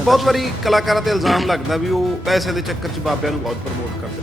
ਪਰ ਬਹੁਤ ਵਾਰੀ ਕਲਾਕਾਰਾਂ ਤੇ ਇਲਜ਼ਾਮ ਲੱਗਦਾ ਵੀ ਉਹ ਪੈਸੇ ਦੇ ਚੱਕਰ 'ਚ ਬਾਬਿਆਂ ਨੂੰ ਬਹੁਤ ਪ੍ਰਮੋਟ ਕਰਦੇ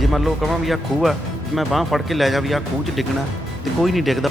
ਜੇ ਮੰਨ ਲਓ ਕਹਾਂ ਵੀ ਆ ਖੂਹ ਆ ਮੈਂ ਬਾਹ ਫੜ ਕੇ ਲੈ ਜਾ ਵੀ ਆ ਖੂਹ 'ਚ ਡਿੱਗਣਾ ਤੇ ਕੋਈ ਨਹੀਂ ਡਿੱਗਦਾ।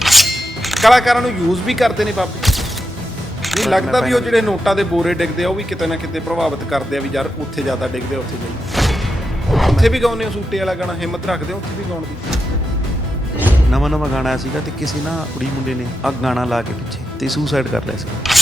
ਕਲਾਕਾਰਾਂ ਨੂੰ ਯੂਜ਼ ਵੀ ਕਰਦੇ ਨੇ ਬਾਬੇ। ਨਹੀਂ ਲੱਗਦਾ ਵੀ ਉਹ ਜਿਹੜੇ ਨੋਟਾਂ ਦੇ ਬੋਰੇ ਡਿੱਗਦੇ ਆ ਉਹ ਵੀ ਕਿਤੇ ਨਾ ਕਿਤੇ ਪ੍ਰਭਾਵਿਤ ਕਰਦੇ ਆ ਵੀ ਯਾਰ ਉੱਥੇ ਜ਼ਿਆਦਾ ਡਿੱਗਦੇ ਉੱਥੇ ਜਾਈ ਉੱਥੇ ਵੀ ਗਾਉਂਦੇ ਹੋ ਸੂਟੇ ਵਾਲਾ ਗਾਣਾ ਹਿੰਮਤ ਰੱਖਦੇ ਹੋ ਉੱਥੇ ਵੀ ਗਾਉਣ ਦੀ? ਨਵਾਂ ਨਵਾਂ ਗਾਣਾ ਆਇਆ ਸੀਗਾ ਤੇ ਕਿਸੇ ਨਾ ਕੁੜੀ ਮੁੰਡੇ ਨੇ ਆ ਗਾਣਾ ਲਾ ਕੇ ਪਿੱਛੇ ਤੇ ਸੁਸਾਈਡ ਕਰ ਲਿਆ ਸੀਗਾ।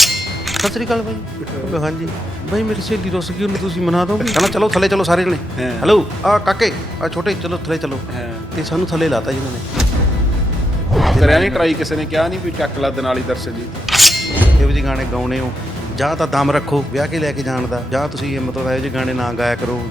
ਸਤਿ ਸ੍ਰੀ ਅਕਾਲ ਬਾਈ। ਮੈਂ ਕਿਹਾ ਹਾਂਜੀ। ਬਾਈ ਮੇਰੀ ਸਹੇਲੀ ਰੁੱਸ ਗਈ ਉਹਨੂੰ ਤੁਸੀਂ ਮਨਾ ਦੋਗੇ? ਕਹਿੰਦਾ ਚਲੋ ਥੱਲੇ ਚਲੋ ਸਾਰੇ ਜਣੇ। ਹਾਂ। ਹੈਲੋ ਆ ਕਾਕੇ ਆ ਛੋਟੇ ਚਲੋ ਥੱਲੇ ਚਲੋ। ਹਾਂ। ਤੇ ਸਾਨੂੰ ਥੱਲੇ ਲਾਤਾ ਜੀ ਉਹਨਾਂ ਨੇ। ਕਰਿਆ ਨਹੀਂ ਟਰਾਈ ਕਿਸੇ ਨੇ ਕਿਹਾ ਨਹੀਂ ਵੀ ਚੱਕ ਲਾ ਦਨਾਲੀ ਦਰਸ਼ਨ ਜੀ। ਇਹੋ ਜਿਹੇ ਗਾਣੇ ਗਾਉਣੇ ਹੋ। ਜਾਂ ਤਾਂ ਦਮ ਰੱਖੋ ਵਿਆਹ ਕੇ ਲੈ ਕੇ ਜਾਣ ਦਾ। ਜਾਂ ਤੁਸੀਂ ਇਹ ਮਤਲਬ ਇਹੋ ਜਿਹੇ ਗਾਣੇ ਨਾ ਗਾਇਆ ਕਰੋ।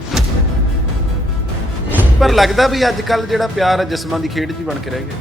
ਪਰ ਲੱਗਦਾ ਵੀ ਅੱਜ ਕੱਲ ਜਿਹੜਾ ਪਿਆਰ ਹੈ ਜਿਸਮਾਂ ਦੀ ਖੇਡ ਜੀ ਬਣ ਕੇ ਰਹਿ ਗਿਆ।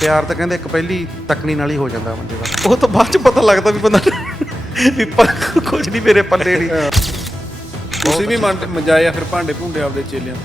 ਪਿਆਰ ਤਾਂ ਕਹਿੰਦੇ ਇੱਕ ਪਹਿਲੀ ਤੱਕਣੀ ਨਾਲ ਹੀ ਹੋ ਜਾਂਦਾ ਬੰਦੇ ਦਾ। ਉਹ ਤਾਂ ਬਾਅਦ ਚ ਪਤਾ ਲੱਗਦਾ ਵੀ ਬੰਦਾ ਵੀ ਕੁਝ ਨਹੀਂ ਮੇਰੇ ਪੱਲੇ ਨਹੀਂ। ਤੁਸੀਂ ਵੀ ਮਨ ਮਜਾਏ ਆ ਫਿਰ ਭਾਂਡੇ ਭੁੰਡੇ ਆਪਦੇ ਚੇਲਿਆਂ।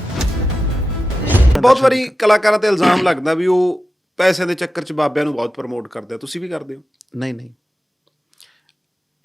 ਬਹੁਤ ਵਾਰੀ ਕਲਾਕਾਰਾਂ ਤੇ ਇਲਜ਼ਾਮ ਲੱਗਦਾ ਵੀ ਉਹ ਪੈਸੇ ਦੇ ਚੱਕਰ 'ਚ ਬਾਬਿਆਂ ਨੂੰ ਬਹੁਤ ਪ੍ਰਮੋਟ ਕਰਦੇ ਆ। ਤੁਸੀਂ ਵੀ ਕਰਦੇ ਹੋ? ਨਹੀਂ ਨਹੀਂ।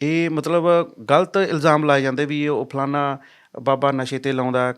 ਇਹ ਮਤਲਬ ਗਲਤ ਇਲਜ਼ਾਮ ਲਾਏ ਜਾਂਦੇ ਵੀ ਉਹ ਫਲਾਨਾ ਬਾਬਾ ਨਸ਼ੇ ਤੇ ਲਾਉਂਦਾ।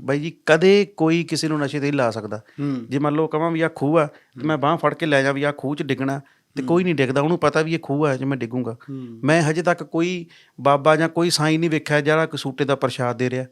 ਬਾਈ ਜੀ ਕਦੇ ਕੋਈ ਕਿਸੇ ਨੂੰ ਨਸ਼ੇ ਤੇ ਨਹੀਂ ਲਾ ਸਕਦਾ। ਜੇ ਮੰਨ ਲਓ ਕਹਾਂ ਵੀ ਆ ਖੂਹ ਆ ਤੇ ਮੈਂ ਬਾਹ ਫੜ ਕੇ ਲੈ ਜਾ ਵੀ ਆ ਖੂਹ 'ਚ ਡਿੱਗਣਾ। ਤੇ ਕੋਈ ਨਹੀਂ ਡਿੱਗਦਾ, ਉਹਨੂੰ ਪਤਾ ਵੀ ਇਹ ਖੂਹ ਆ ਜੇ ਮੈਂ ਡਿੱਗੂੰਗਾ। ਮੈਂ ਹਜੇ ਤੱਕ ਕੋਈ ਬਾਬਾ ਜਾਂ ਕੋਈ ਸਾਈਂ ਨਹੀਂ ਵੇਖਿਆ ਜਿਹੜਾ ਕੋਈ ਦਾ ਪ੍ਰਸ਼ਾਦ ਦੇ ਰਿਹਾ।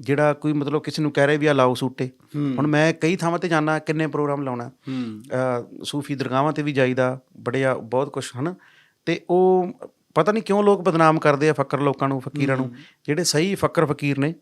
ਜਿਹੜਾ ਕੋਈ ਮਤਲਬ ਕਿਸੇ ਨੂੰ ਕਹਿ ਰਿਹਾ ਵੀ ਆ ਲਾਓ ਸੂਟੇ। ਹੁਣ ਮੈਂ ਕਈ ਥਾਵਾਂ ਤੇ ਜਾਣਾ ਕਿੰਨੇ ਪ੍ਰੋਗਰਾਮ ਲਾਉਣਾ। ਸੂਫੀ ਦਰਗਾਹਾਂ ਤੇ ਵੀ ਜਾਈਦਾ, ਬੜਿਆ, ਬਹੁਤ ਕੁਝ ਹਨ। ਤੇ ਉਹ ਪਤਾ ਨਹੀਂ ਕਿਉਂ ਲੋਕ ਬਦਨਾਮ ਕਰਦੇ ਆ ਫੱਕਰ ਲੋਕਾਂ ਨੂੰ, ਫਕੀਰਾਂ ਨੂੰ। ਜਿਹੜੇ ਸਹੀ ਫੱਕਰ ਫਕੀਰ ਨੇ,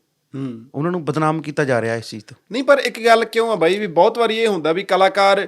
ਉਹਨਾਂ ਨੂੰ ਬਦਨਾਮ ਕੀਤਾ ਜਾ ਰਿਹਾ ਇਸ ਚੀਜ਼ ਤੋਂ। ਨਹੀਂ, ਪਰ ਇੱਕ ਗੱਲ ਕਿਉਂ ਆ ਬਾਈ, ਵੀ ਬਹੁਤ ਵਾਰੀ ਇਹ ਹੁੰਦਾ ਵੀ ਕਲਾਕਾਰ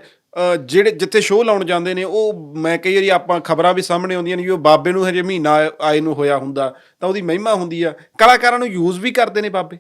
ਜਿਹੜੇ ਜਿੱਥੇ ਸ਼ੋਅ ਲਾਉਣ ਜਾਂਦੇ ਨੇ ਉਹ ਮੈਂ ਕਈ ਵਾਰੀ ਆਪਾਂ ਖਬਰਾਂ ਵੀ ਸਾਹਮਣੇ ਆਉਂਦੀਆਂ ਨੇ ਵੀ ਉਹ ਬਾਬੇ ਨੂੰ ਹਜੇ ਮਹੀਨਾ ਆਏ ਨੂੰ ਹੋਇਆ ਹੁੰਦਾ ਤਾਂ ਉਹਦੀ ਮਹਿਮਾ ਹੁੰਦੀ ਆ। ਕਲਾਕਾਰਾਂ ਨੂੰ ਯੂਜ਼ ਵੀ ਕਰਦੇ ਨੇ ਬਾਬੇ।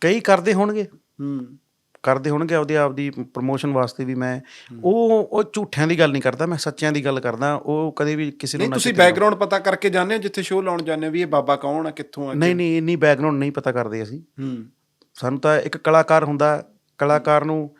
ਕਈ ਕਰਦੇ ਹੋਣਗੇ। ਹੂੰ। ਕਰਦੇ ਹੋਣਗੇ ਆਪਦੀ ਆਪਦੀ ਪ੍ਰੋਮੋਸ਼ਨ ਵਾਸਤੇ ਵੀ ਮੈਂ। ਉਹ ਉਹ ਝੂਠਿਆਂ ਦੀ ਗੱਲ ਨਹੀਂ ਕਰਦਾ ਮੈਂ ਸੱਚਿਆਂ ਦੀ ਗੱਲ ਕਰਦਾ। ਉਹ ਕਦੇ ਵੀ ਕਿਸੇ ਨੂੰ ਨਹੀਂ ਤੁਸੀਂ ਬੈਕਗ੍ਰਾਉਂਡ ਪਤਾ ਕਰਕੇ ਜਾਂਦੇ ਹੋ ਜਿੱਥੇ ਸ਼ੋਅ ਲਾਉਣ ਜਾਂਦੇ ਹੋ ਵੀ ਇਹ ਬਾਬਾ ਕੌਣ ਆ ਕਿੱਥੋਂ ਆ ਨਹੀਂ ਨਹੀਂ ਇੰਨੀ ਬੈਕਗ੍ਰਾਉਂਡ ਨਹੀਂ ਪਤਾ ਕਰਦੇ ਅਸੀਂ। ਹੂੰ। ਸਾਨੂੰ ਤਾਂ ਇੱਕ ਕਲਾਕਾਰ ਹੁੰਦਾ ਕਲਾਕਾਰ ਨੂੰ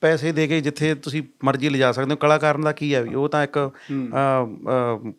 ਪੈਸੇ ਦੇ ਕੇ ਜਿੱਥੇ ਤੁਸੀਂ ਮਰਜ਼ੀ ਲਿਜਾ ਸਕਦੇ ਹੋ। ਕਲਾਕਾਰ ਦਾ ਕੀ ਹੈ ਵੀ ਉਹ ਤਾਂ ਇੱਕ ਅ, ਅ,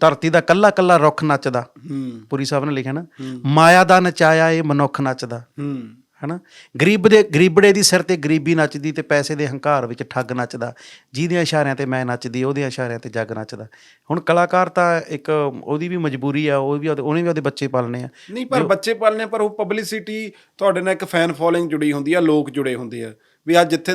ਧਰਤੀ ਦਾ ਕੱਲਾ ਕੱਲਾ ਰੁੱਖ ਨੱਚਦਾ। ਹੂੰ। ਪੁਰੀ ਸਾਹਿਬ ਨੇ ਲਿਖਿਆ ਨਾ ਮਾਇਆ ਦਾ ਨਚਾਇਆ ਇਹ ਮਨੁੱਖ ਨੱਚਦਾ। ਹੂੰ। ਹਨਾ? ਗਰੀਬ ਦੇ ਗਰੀਬੜੇ ਦੀ ਸਿਰ ਤੇ ਗਰੀਬੀ ਨੱਚਦੀ ਤੇ ਪੈਸੇ ਦੇ ਹੰਕਾਰ ਵਿੱਚ ਠੱਗ ਨੱਚਦਾ। ਜਿਹਦੇ ਇਸ਼ਾਰਿਆਂ ਤੇ ਮੈਂ ਨੱਚਦੀ ਉਹਦੇ ਇਸ਼ਾਰਿਆਂ ਤੇ ਜੱਗ ਨੱਚਦਾ। ਹੁਣ ਕਲਾਕਾਰ ਤਾਂ ਇੱਕ ਉਹਦੀ ਵੀ ਮਜਬੂਰੀ ਆ ਉਹ ਵੀ ਉਹਦੇ- ਉਹਨੇ ਵੀ ਉਹਦੇ ਬੱਚੇ ਪਾਲਣੇ ਆ। ਨਹੀਂ ਪਰ ਬੱਚੇ ਪਾਲਨੇ ਪਰ ਉਹ ਪਬਲਿਸਿਟੀ ਤੁਹਾਡੇ ਨਾਲ ਇੱਕ ਫੈਨ ਫੋਲੋਇੰਗ ਜੁੜੀ ਹੁੰਦੀ ਆ ਲੋਕ ਜੁੜੇ ਹੁੰਦੇ ਆ। ਵੀ ਅੱਜ ਜਿੱਥੇ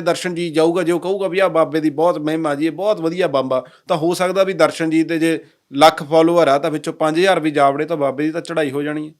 ਦਰਸ਼ਨ ਜੀ ਜਾਊਗਾ ਜੇ ਉਹ ਕਹੂਗਾ ਵੀ ਆ ਬਾਬੇ ਦੀ ਬਹੁਤ ਮਹਿਮਾ ਜੀ ਇਹ ਬਹੁਤ ਵਧੀਆ ਬੰਬਾ ਤਾਂ ਹੋ ਸਕਦਾ ਵੀ ਦਰਸ਼ਨ ਜੀ ਦੇ ਜੇ ਲੱਖ ਫਾਲੋਅਰ ਆ ਤਾਂ ਵਿੱਚੋਂ 5000 ਵੀ ਜਾਵੜੇ ਤਾਂ ਬਾਬੇ ਦੀ ਤਾਂ ਚੜ੍ਹਾਈ ਹੋ ਜਾਣੀ ਹੈ।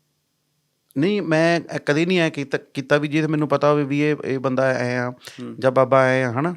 ਨਹੀਂ ਮੈਂ ਕਦੇ ਨਹੀਂ ਐ ਕੀਤਾ ਕੀਤਾ ਵੀ ਜੇ ਮੈਨੂੰ ਪਤਾ ਹੋਵੇ ਵੀ ਇਹ ਇਹ ਬੰਦਾ ਐ ਆ ਜਾਂ ਬਾਬਾ ਐ ਆ ਹਨਾ?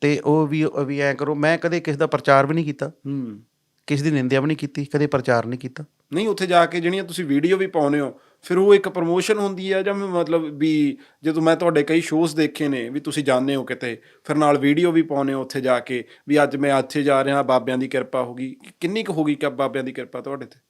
ਤੇ ਉਹ ਵੀ ਉਹ ਵੀ ਐ ਕਰੋ ਮੈਂ ਕਦੇ ਕਿਸੇ ਦਾ ਪ੍ਰਚਾਰ ਵੀ ਨਹੀਂ ਕੀਤਾ। ਹੂੰ। ਕਿਸੇ ਦੀ ਨਿੰਦਿਆ ਵੀ ਨਹੀਂ ਕੀਤੀ ਕਦੇ ਪ੍ਰਚਾਰ ਨਹੀਂ ਕੀਤਾ। ਨਹੀਂ ਉੱਥੇ ਜਾ ਕੇ ਜਿਹੜੀਆਂ ਤੁਸੀਂ ਵੀਡੀਓ ਵੀ ਪਾਉਨੇ ਹੋ ਫਿਰ ਉਹ ਇੱਕ ਪ੍ਰੋਮੋਸ਼ਨ ਹੁੰਦੀ ਆ ਜਾਂ ਮਤਲਬ ਵੀ ਜਦੋਂ ਮੈਂ ਤੁਹਾਡੇ ਕਈ ਸ਼ੋਜ਼ ਦੇਖੇ ਨੇ ਵੀ ਤੁਸੀਂ ਜਾਂਦੇ ਹੋ ਕਿਤੇ ਫਿਰ ਨਾਲ ਵੀਡੀਓ ਵੀ ਪਾਉਨੇ ਹੋ ਉੱਥੇ ਜਾ ਕੇ ਵੀ ਅੱਜ ਮੈਂ ਇੱਥੇ ਜਾ ਰਿਹਾ ਬਾਬਿਆਂ ਦੀ ਕਿਰਪਾ ਹੋਗੀ ਕਿੰਨੀ ਕੁ ਹੋਗੀ ਕਿ ਬਾਬਿਆਂ ਦੀ ਕਿਰਪਾ ਤੁਹਾਡੇ ਤੇ?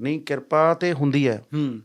ਨਹੀਂ ਕਿਰਪਾ ਤੇ ਹੁੰਦੀ ਹੈ। ਹੂੰ।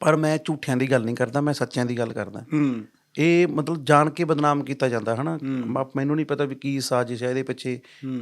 ਪਰ ਮੈਂ ਝੂਠਿਆਂ ਦੀ ਗੱਲ ਨਹੀਂ ਕਰਦਾ ਮੈਂ ਸੱਚਿਆਂ ਦੀ ਗੱਲ ਕਰਦਾ। ਹੂੰ। ਇਹ ਮਤਲਬ ਜਾਣ ਕੇ ਬਦਨਾਮ ਕੀਤਾ ਜਾਂਦਾ ਹਨਾ? ਮ- ਮੈਨੂੰ ਨਹੀਂ ਪਤਾ ਵੀ ਕੀ ਸਾਜ਼ਿਸ਼ ਹੈ ਇਹਦੇ ਪਿੱਛੇ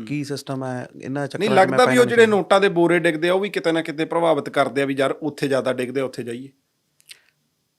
ਕੀ ਸਿਸਟਮ ਹੈ ਇਹਨਾਂ ਚੱਕਰਾਂ ਨਹੀਂ ਲੱਗਦਾ ਵੀ ਉਹ ਜਿਹੜੇ ਨੋਟਾਂ ਦੇ ਬੋਰੇ ਡਿੱਗਦੇ ਆ ਉਹ ਵੀ ਕਿਤੇ ਨਾ ਕਿਤੇ ਪ੍ਰਭਾਵਿਤ ਕਰਦੇ ਆ ਵੀ ਯਾਰ ਉੱਥੇ ਜ਼ਿਆਦਾ ਡਿੱਗਦੇ ਉੱਥੇ ਜਾਈਏ।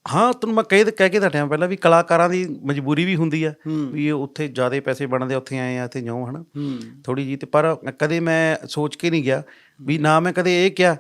ਹਾਂ ਤੁਹਾਨੂੰ ਮੈਂ ਕਹਿ ਕਹਿ ਕੇ ਹਟਿਆ ਪਹਿਲਾਂ ਵੀ ਕਲਾਕਾਰਾਂ ਦੀ ਮਜਬੂਰੀ ਵੀ ਹੁੰਦੀ ਆ ਵੀ ਇਹ ਉੱਥੇ ਜ਼ਿਆਦਾ ਪੈਸੇ ਬਣਦੇ ਉੱਥੇ ਆਏ ਆ ਇੱਥੇ ਜਾਓ ਹਨਾ? ਹੂੰ। ਥੋੜੀ ਜੀ ਤੇ ਪਰ ਕਦੇ ਮੈਂ ਸੋਚ ਕੇ ਨਹੀਂ ਗਿਆ ਵੀ ਨਾ ਮੈਂ ਕਦੇ ਇਹ ਕਿਹਾ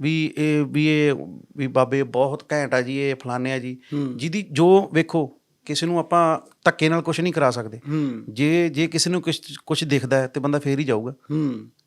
ਵੀ ਇਹ ਵੀ ਇਹ ਵੀ ਬਾਬੇ ਬਹੁਤ ਘੈਂਟ ਆ ਜੀ ਇਹ ਫਲਾਣੇ ਆ ਜੀ। ਜਿਹਦੀ ਜੋ ਵੇਖੋ ਕਿਸੇ ਨੂੰ ਆਪਾਂ ਧੱਕੇ ਨਾਲ ਕੁਝ ਨਹੀਂ ਕਰਾ ਸਕਦੇ। ਜੇ ਜੇ ਕਿਸੇ ਨੂੰ ਕੁਝ ਦਿਖਦਾ ਹੈ ਤੇ ਬੰਦਾ ਫੇਰ ਹੀ ਜਾਊਗਾ।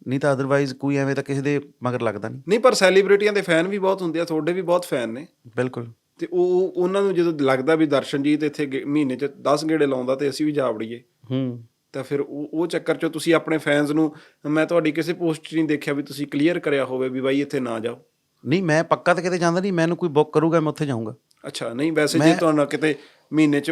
ਨਹੀਂ ਤਾਂ ਅਦਰਵਾਈਜ਼ ਕੋਈ ਐਵੇਂ ਤਾਂ ਕਿਸੇ ਦੇ ਮਗਰ ਲੱਗਦਾ ਨਹੀਂ। ਨਹੀਂ ਪਰ ਸੈਲੀਬ੍ਰਿਟੀਆਂ ਦੇ ਫੈਨ ਵੀ ਬਹੁਤ ਹੁੰਦੇ ਆ ਤੁਹਾਡੇ ਵੀ ਬਹੁਤ ਫੈਨ ਨੇ। ਬਿਲਕੁਲ। ਤੇ ਉਹ ਉਹਨਾਂ ਨੂੰ ਜਦੋਂ ਲੱਗਦਾ ਵੀ ਦਰਸ਼ਨਜੀਤ ਇੱਥੇ ਮਹੀਨੇ 'ਚ 10 ਗੇੜੇ ਲਾਉਂਦਾ ਤੇ ਅਸੀਂ ਵੀ ਜਾ ਵੜੀਏ। ਹੂੰ। ਤਾਂ ਫਿਰ ਉਹ ਉਹ ਚੱਕਰ 'ਚ ਤੁਸੀਂ ਆਪਣੇ ਫੈਨਸ ਨੂੰ ਮੈਂ ਤੁਹਾਡੀ ਕਿਸੇ ਪੋਸਟ 'ਚ ਨਹੀਂ ਦੇਖਿਆ ਵੀ ਤੁਸੀਂ ਕਲੀਅਰ ਕਰਿਆ ਹੋਵੇ ਵੀ ਬਾਈ ਇੱਥੇ ਨਾ ਜਾਓ। ਨਹੀਂ ਮੈਂ ਪੱਕਾ ਤਾਂ ਕਿਤੇ ਜਾਂਦਾ ਨਹੀਂ ਮੈਨੂੰ ਕੋਈ ਬੁੱਕ ਕਰੂਗਾ ਮੈਂ ਉੱਥੇ ਜਾਊਂਗਾ। ਅੱਛਾ ਨਹੀਂ ਵੈਸੇ ਜੇ ਤੁਹਾਨੂੰ ਕਿਤੇ ਮਹੀਨੇ 'ਚ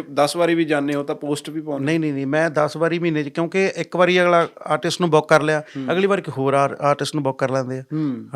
10 ਵਾਰੀ ਵੀ ਜਾਂਦੇ ਹੋ ਤਾਂ ਪੋਸਟ ਵੀ ਪਾਉਂਦੇ ਨਹੀਂ ਨਹੀਂ ਨਹੀਂ ਮੈਂ 10 ਵਾਰੀ ਮਹੀਨੇ 'ਚ ਕਿਉਂਕਿ ਇੱਕ ਵਾਰੀ ਅਗਲਾ ਆਰਟਿਸਟ ਨੂੰ ਬੁੱਕ ਕਰ ਲਿਆ ਅਗਲੀ ਵਾਰ ਕੋਈ ਹੋਰ ਆਰਟਿਸਟ ਨੂੰ ਬੁੱਕ ਕਰ ਲੈਂਦੇ ਆ।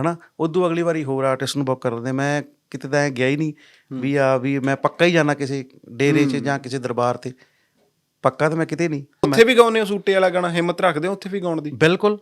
ਹਨਾ? ਉਦੋਂ ਅਗਲੀ ਵਾਰੀ ਹੋਰ ਆਰਟਿਸਟ ਨੂੰ ਬੁੱਕ ਕਰ ਲੈਂਦੇ ਮੈਂ ਕਿਤੇ ਤਾਂ ਗਿਆ ਹੀ ਨਹੀਂ ਵੀ ਆ ਵੀ ਮੈਂ ਪੱਕਾ ਹੀ ਜਾਣਾ ਕਿਸੇ ਡੇਰੇ 'ਚ ਜਾਂ ਕਿਸੇ ਦਰਬਾਰ ਤੇ। ਪੱਕਾ ਤਾਂ ਮੈਂ ਕਿਤੇ ਨਹੀਂ। ਉੱਥੇ ਵੀ ਗਾਉਂਦੇ ਹੋ? ਸੂਟੇ ਵਾਲਾ ਗਾਣਾ ਹਿੰਮਤ ਰੱਖਦੇ ਹੋ ਉੱਥੇ ਵੀ ਗਾਉਣ ਦੀ? ਬਿਲਕੁਲ।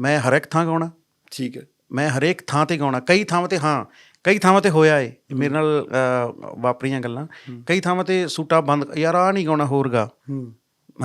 ਮੈਂ ਹਰ ਇੱਕ ਥਾਂ ਗਾਉਣਾ। ਠੀਕ ਹੈ। ਮੈਂ ਹਰੇਕ ਥਾਂ ਤੇ ਗਾਉਣਾ। ਕਈ ਥਾਵਾਂ ਤੇ ਹਾਂ ਕਈ ਥਾਵਾਂ ਤੇ ਹੋਇਆ ਏ ਮੇਰੇ ਨਾਲ ਵਾਪਰੀਆਂ ਗੱਲਾਂ ਕਈ ਥਾਵਾਂ ਤੇ ਸੂਟਾ ਬੰਦ ਯਾਰ ਆ ਨਹੀਂ ਗਾਉਣਾ ਹੋਰ ਗਾ।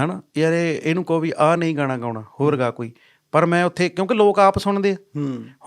ਹਨਾ? ਯਾਰ ਇਹ ਇਹਨੂੰ ਕਹੋ ਵੀ ਆ ਨਹੀਂ ਗਾਣਾ ਗਾਉਣਾ ਹੋਰ ਗਾ ਕੋਈ। ਪਰ ਮੈਂ ਉੱਥੇ ਕਿਉਂਕਿ ਲੋਕ ਆਪ ਸੁਣਦੇ ਆ।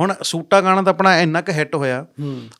ਹੁਣ ਸੂਟਾ ਗਾਣਾ ਤਾਂ ਆਪਣਾ ਇੰਨਾ ਕੁ ਹਿੱਟ ਹੋਇਆ।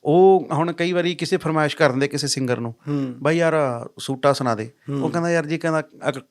ਉਹ ਹੁਣ ਕਈ ਵਾਰੀ ਕਿਸੇ ਫਰਮਾਇਸ਼ ਕਰ ਦਿੰਦੇ ਕਿਸੇ ਸਿੰਗਰ ਨੂੰ ਬਾਈ ਯਾਰ ਸੂਟਾ ਸੁਣਾ ਦੇ। ਉਹ ਕਹਿੰਦਾ ਯਾਰ ਜੀ ਕਹਿੰਦਾ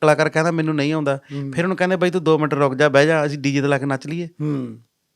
ਕਲਾਕਾਰ ਕਹਿੰਦਾ ਮੈਨੂੰ ਨਹੀਂ ਆਉਂਦਾ। ਫਿਰ ਉਹਨੂੰ ਕਹਿੰਦੇ ਬਾਈ ਤੂੰ 2 ਮਿੰਟ ਰੁਕ ਜਾ ਬਹਿ ਜਾ ਅਸੀਂ ਡੀਜੇ ਤੇ ਲਾ ਕੇ ਨੱਚ ਲਈਏ।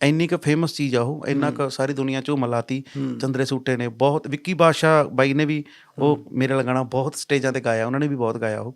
ਇੰਨੀ ਕੁ ਫੇਮਸ ਚੀਜ਼ ਆ ਉਹ ਇੰਨਾ ਕੁ ਸਾਰੀ ਦੁਨੀਆ 'ਚ ਉਹ ਮਲਾਤੀ ਚੰਦਰੇ ਸੂਟੇ ਨੇ ਬਹੁਤ ਵਿੱਕੀ ਬਾਦਸ਼ਾਹ ਬਾਈ ਨੇ ਵੀ ਉਹ ਮੇਰੇ ਲਗਾਣਾ ਬਹੁਤ ਸਟੇਜਾਂ ਤੇ ਗਾਇਆ ਉਹਨਾਂ ਨੇ ਵੀ ਬਹੁਤ ਗਾਇਆ ਉਹ।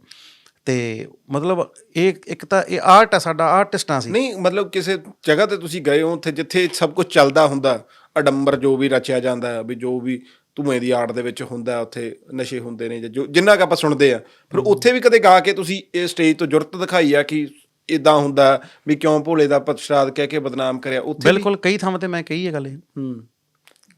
ਤੇ ਮਤਲਬ ਇਹ ਇੱਕ ਤਾਂ ਇਹ ਆਰਟ ਆ ਸਾਡਾ ਆਰਟਿਸਟਾਂ ਸੀ ਨਹੀਂ ਮਤਲਬ ਕਿਸੇ ਜਗ੍ਹਾ ਤੇ ਤੁਸੀਂ ਗਏ ਹੋ ਉੱਥੇ ਜਿੱਥੇ ਸਭ ਕੁਝ ਚੱਲਦਾ ਹੁੰਦਾ ਅਡੰਬਰ ਜੋ ਵੀ ਰਚਿਆ ਜਾਂਦਾ ਵੀ ਜੋ ਵੀ ਧੂਏ ਦੀ ਆੜ ਦੇ ਵਿੱਚ ਹੁੰਦਾ ਉੱਥੇ ਨਸ਼ੇ ਹੁੰਦੇ ਨੇ ਜਾਂ ਜੋ ਜਿੰਨਾ ਕੁ ਆਪਾਂ ਸੁਣਦੇ ਆ ਫਿਰ ਉੱਥੇ ਵੀ ਕਦੇ ਗਾ ਕੇ ਤੁਸੀਂ ਇਹ ਸਟੇਜ ਤੋਂ ਜੁਰਤ ਦਿਖਾਈ ਆ ਕਿ ਇਦਾਂ ਹੁੰਦਾ ਵੀ ਕਿਉਂ ਭੋਲੇ ਦਾ ਪ੍ਰਸ਼ਾਦ ਕਹਿ ਕੇ ਬਦਨਾਮ ਕਰਿਆ? ਉੱਥੇ ਬਿਲਕੁਲ ਕਈ ਥਾਵਾਂ ਤੇ ਮੈਂ ਕਹੀ ਇਹ ਗੱਲ ਇਹ। ਹੂੰ।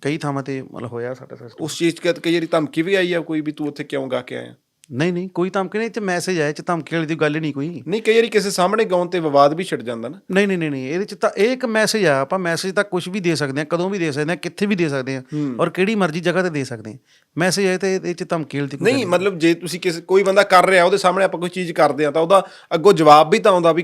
ਕਈ ਥਾਵਾਂ ਤੇ ਮਤਲਬ ਹੋਇਆ ਸਾਡਾ ਸਿਸਟਮ। ਉਸ ਚੀਜ਼ 'ਚ ਕਈ ਵਾਰੀ ਧਮਕੀ ਵੀ ਆਈ ਆ ਕੋਈ ਵੀ ਤੂੰ ਉੱਥੇ ਕਿਉਂ ਗਾ ਕੇ ਆਇਆ? ਨਹੀਂ ਨਹੀਂ ਕੋਈ ਧਮਕੀ ਨਹੀਂ ਇਹ ਚ ਮੈਸੇਜ ਆਇਆ ਇਹ ਚ ਧਮਕੀ ਵਾਲੀ ਦੀ ਗੱਲ ਨਹੀਂ ਕੋਈ। ਨਹੀਂ ਕਈ ਵਾਰੀ ਕਿਸੇ ਸਾਹਮਣੇ ਗਾਉਣ ਤੇ ਵਿਵਾਦ ਵੀ ਛਿੜ ਜਾਂਦਾ ਨਾ। ਨਹੀਂ ਨਹੀਂ ਨਹੀਂ ਨਹੀਂ ਇਹਦੇ ਚ ਤਾਂ ਇਹ ਇੱਕ ਮੈਸੇਜ ਆ ਆਪਾਂ ਮੈਸੇਜ ਤਾਂ ਕੁਝ ਵੀ ਦੇ ਸਕਦੇ ਹਾਂ ਕਦੋਂ ਵੀ ਦੇ ਸਕਦੇ ਹਾਂ ਕਿੱਥੇ ਵੀ ਦੇ ਸਕਦੇ ਹਾਂ ਔਰ ਕਿਹੜੀ ਮਰਜ਼ੀ ਜਗ੍ਹਾ ਤੇ ਦੇ ਸਕਦੇ ਹਾਂ। ਮੈਸੇਜ ਹੈ ਤੇ ਇਹਦੇ ਚ ਧਮਕੀ ਵਾਲੀ ਦੀ ਕੋਈ ਨਹੀਂ ਮਤਲਬ ਜੇ ਤੁਸੀਂ ਕਿਸੇ ਕੋਈ ਬੰਦਾ ਕਰ ਰਿਹਾ ਉਹਦੇ ਸਾਹਮਣੇ ਆਪਾਂ ਕੋਈ ਚੀਜ਼ ਕਰਦੇ ਆ ਤਾਂ ਉਹਦਾ ਅੱਗੋਂ ਜਵਾਬ ਵੀ ਤਾਂ ਆਉਂਦਾ ਵੀ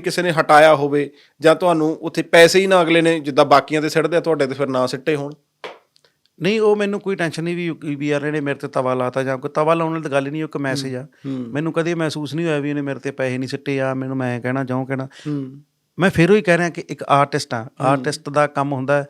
ਕਿਸੇ ਨੇ ਹਟਾਇਆ ਹੋਵੇ ਜਾਂ ਤੁਹਾਨੂੰ ਉੱਥੇ ਪੈਸੇ ਹੀ ਨਾ ਅਗਲੇ ਨੇ ਜਿੱਦਾਂ ਬਾਕੀਆਂ ਤੇ ਸਿੱਟਦੇ ਆ ਤੁਹਾਡੇ ਤੇ ਫਿਰ ਨਾ ਸਿੱਟੇ ਹੋਣ। ਨਹੀਂ ਉਹ ਮੈਨੂੰ ਕੋਈ ਟੈਨਸ਼ਨ ਨਹੀਂ ਵੀ ਵੀ ਯਾਰ ਇਹਨੇ ਮੇਰੇ ਤੇ ਤਵਾ ਲਾਤਾ ਜਾਂ ਕੋਈ ਤਵਾ ਲਾਉਣ ਵਾਲੀ ਤਾਂ ਗੱਲ ਨਹੀਂ ਉਹ ਇੱਕ ਮੈਸੇਜ ਆ। ਮੈਨੂੰ ਕਦੇ ਮਹਿਸੂਸ ਨਹੀਂ ਹੋਇਆ ਵੀ ਇਹਨੇ ਮੇਰੇ ਤੇ ਪੈਸੇ ਨਹੀਂ ਸਿੱਟੇ ਆ ਮੈਨੂੰ ਮੈਂ ਕਹਿਣਾ ਚਾਹੂੰ ਕਹਿਣਾ। ਮੈਂ ਫਿਰ ਹੀ ਕਹਿ ਰਿਹਾ ਕਿ ਇੱਕ ਆਰਟਿਸਟ ਆ। ਆਰਟਿਸਟ ਦਾ ਕੰਮ ਹੁੰਦਾ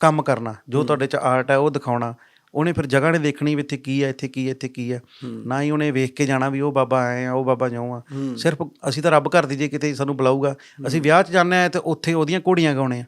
ਕੰਮ ਕਰਨਾ। ਜੋ ਤੁਹਾਡੇ ਚ ਆਰਟ ਹੈ ਉਹ ਦਿਖਾਉਣਾ। ਉਹਨੇ ਫਿਰ ਜਗ੍ਹਾ ਨੇ ਦੇਖਣੀ ਵੀ ਇੱਥੇ ਕੀ ਹੈ ਇੱਥੇ ਕੀ ਹੈ ਇੱਥੇ ਕੀ ਹੈ। ਨਾ ਹੀ ਉਹਨੇ ਵੇਖ ਕੇ ਜਾਣਾ ਵੀ ਉਹ ਬਾਬਾ ਆਏ ਆ ਉਹ ਬਾਬਾ ਜਿਉਂ ਆ। ਸਿਰਫ ਅਸੀਂ ਤਾਂ ਰੱਬ ਘਰ ਦੀ ਜੇ ਕਿਤੇ ਸਾਨੂੰ ਬੁਲਾਊਗਾ। ਅਸੀਂ ਵਿਆਹ 'ਚ ਜਾਂਦੇ ਆ ਤੇ ਉੱਥੇ ਉਹਦੀਆਂ ਘੋੜੀਆਂ ਗਾਉਣੇ ਆ।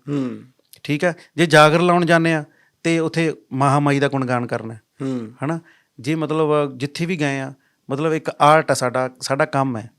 ਠੀਕ ਹੈ? ਜੇ ਜਾਗਰ ਲਾਉਣ ਜਾਂਦੇ ਆ ਤੇ ਉੱਥੇ ਮਹਾਮਾਈ ਦਾ ਗੁਣਗਾਨ ਕਰਨਾ ਹੈ। ਹਨਾ? ਜੇ ਮਤਲਬ ਜਿੱਥੇ ਵੀ ਗਏ ਆ ਮਤਲਬ ਇੱਕ ਆਰਟ ਆ ਸਾਡਾ ਸਾਡਾ ਕੰਮ ਹੈ।